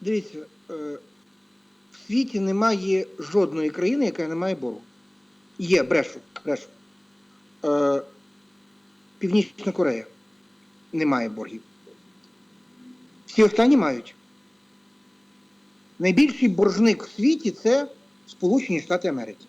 Дивіться, е, в світі немає жодної країни, яка не має боргу. Є, брешу, брешу. Е, Північна Корея не має боргів. Всі останні мають. Найбільший боржник в світі це Сполучені Штати Америки.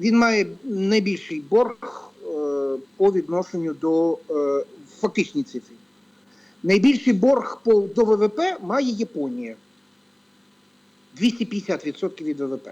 Він має найбільший борг е, по відношенню до фактичній цифрі. Найбільший борг по, до ВВП має Японія. 250% від ВВП.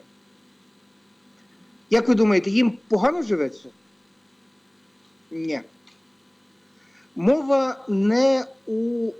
Як ви думаєте, їм погано живеться? Ні. Мова не у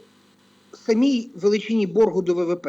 самій величині боргу до ВВП.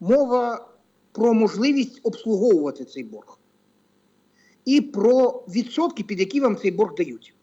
Мова про можливість обслуговувати цей борг. І про відсотки, під які вам цей борг дають.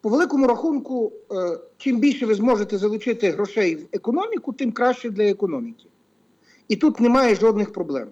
По великому рахунку, е, чим більше ви зможете залучити грошей в економіку, тим краще для економіки. І тут немає жодних проблем.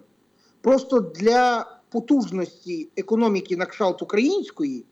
Просто для потужності економіки на кшталт української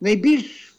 найбільш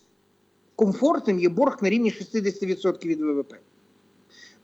комфортним є борг на рівні 60% від ВВП.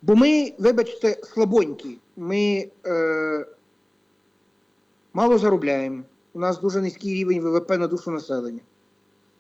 Бо ми, вибачте, слабонькі, ми е, мало заробляємо. У нас дуже низький рівень ВВП на душу населення.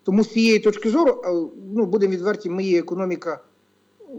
Тому з цієї точки зору, ну, будемо відверті, ми є економіка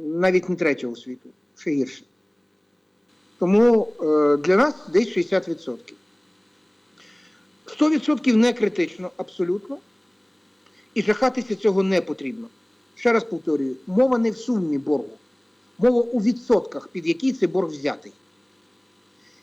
навіть не третього світу, ще гірше. Тому е, для нас десь 60%. 100% не критично, абсолютно. І жахатися цього не потрібно. Ще раз повторюю, мова не в сумі боргу, мова у відсотках, під які цей борг взятий.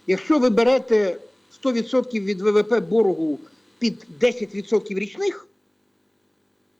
Якщо ви берете 100% від ВВП боргу під 10% річних,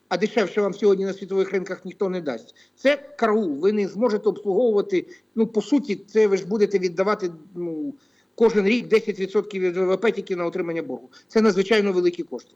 а дешевше вам сьогодні на світових ринках ніхто не дасть. Це караул. Ви не зможете обслуговувати. Ну, по суті, це ви ж будете віддавати ну, кожен рік 10% від ВВП тільки на отримання боргу. Це надзвичайно великі кошти.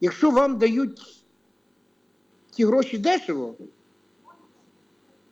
Якщо вам дають ці гроші дешево,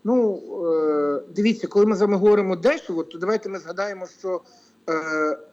ну е, дивіться, коли ми з вами говоримо дешево, то давайте ми згадаємо, що е,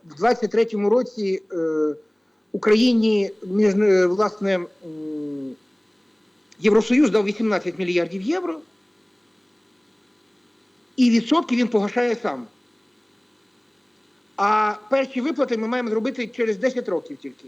в 23-му році. Україні е, власне Євросоюз дав 18 мільярдів євро, і відсотки він погашає сам. А перші виплати ми маємо зробити через 10 років тільки.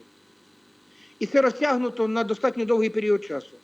І це розтягнуто на достатньо довгий період часу.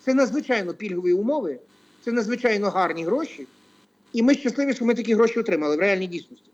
Це надзвичайно пільгові умови, це надзвичайно гарні гроші. І ми щасливі, що ми такі гроші отримали в реальній дійсності.